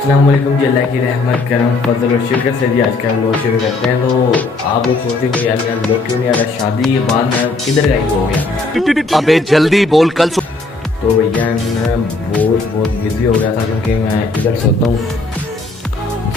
अल्लाम जी अल्लाह की रहमत करम फजल और शुक्र से जी आज का हम लोग शुरू करते हैं। तो आप लोग सोचेंगे यार मेरा लोग क्यों नहीं आ रहा? शादी के बाद मैं किधर गायब हो गया? अबे जल्दी बोल कल. तो भैया मैं बहुत बहुत बिज़ी हो गया था क्योंकि मैं इधर सोता हूँ।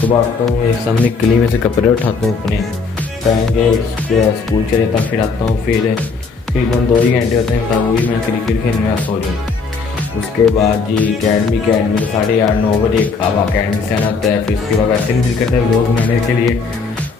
सुबह उठता हूँ एक सामने किली में से कपड़े उठाता हूँ अपने। पहन के स्कूल चले जाता फिर आता हूँ फिर तकरीबन दो ही घंटे होते हैं तब वही मैं क्रिकेट खेलने सो जाऊँ उसके बाद जी अकेडमी अकेडमी तो साढ़े आठ नौ बजे अब अकेडमी से आना होता है फिर उसके बाद वैसे दिल करता है लोग बनाने के लिए।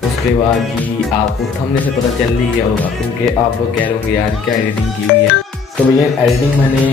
उसके बाद जी आपको थमने से पता चल ही गया होगा क्योंकि आप लोग कह रहे होंगे यार क्या एडिटिंग की हुई है? तो भैया एडिटिंग मैंने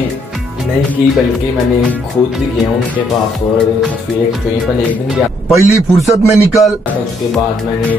नहीं की बल्कि मैंने खुद किया उनके पास और तस्वीरें खिंचवाई पहले एक दिन गया। पहली फुर्सत में निकल। उसके बाद मैंने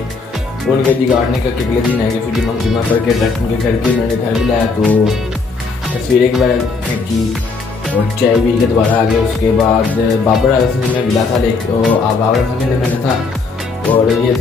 उनके जी गाड़ने का अगले दिन आएँगे फिर जुम्मा जुम्मा करके उनके घर के उन्होंने घर भी लाया तो तस्वीरें बार खींची। और चाय भी के दोबारा आ गए। उसके बाद बाबर आज़म में मिला था लेकिन बाबर आज़म में मैंने था। और ये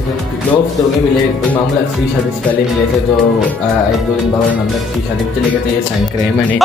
लोग तो गए मिले। इमाम की शादी से पहले मिले थे तो एक दो दिन बाबर मामला की शादी में चले गए थे। ये साइन करे मैंने।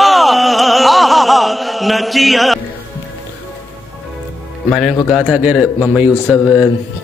मैंने उनको कहा था, अगर मम्मा सब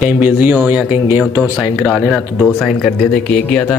कहीं बिज़ी हो या कहीं गए हो तो साइन करा लेना। तो दो साइन कर दिए थे केक किया था।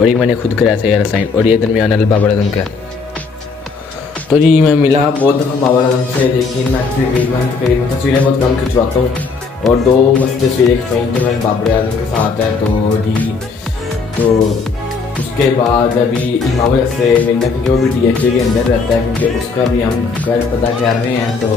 और एक मैंने खुद कराया था यार साइन। और ये दरमियान बाबर आज़म का। तो जी, मैं मिला बहुत दफ़ा बाबर आज़म से, लेकिन मैं तकरीबन तकरीबन तस्वीरें बहुत कम खिंचवाता हूँ। और दो बस तस्वीरें खिंचवाई थी मैंने बाबर आज़म के साथ है तो जी तो उसके बाद अभी इमाम से मिलना, क्योंकि वो भी डी एच ए के अंदर रहता है, क्योंकि उसका भी हम घर पता कर रहे हैं तो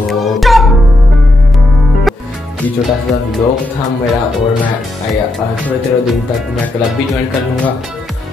ये छोटा सा ब्लॉग था मेरा, और मैं थोड़े थोड़े दिन तक मैं क्लब भी ज्वाइन कर लूँगा।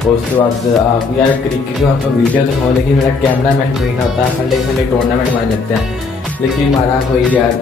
और उसके बाद यार क्रिकेट की आपको वीडियो तो लेकिन मेरा कैमरा मैन कोई ना होता है संडे संडे टूर्नामेंट मारे जाते हैं। लेकिन हमारा कोई यार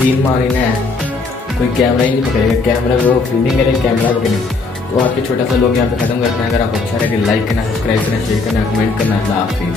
तीन मारी ना कोई कैमरा ही नहीं पकड़ेगा कैमरा वो फील्डिंग करें कैमरा पकड़े तो आपके छोटा सा लोग यहाँ पे ख़त्म करते हैं, अगर आपको अच्छा लगे लाइक करना सब्सक्राइब करना शेयर करना कमेंट करना, अल्लाह हाफिज़।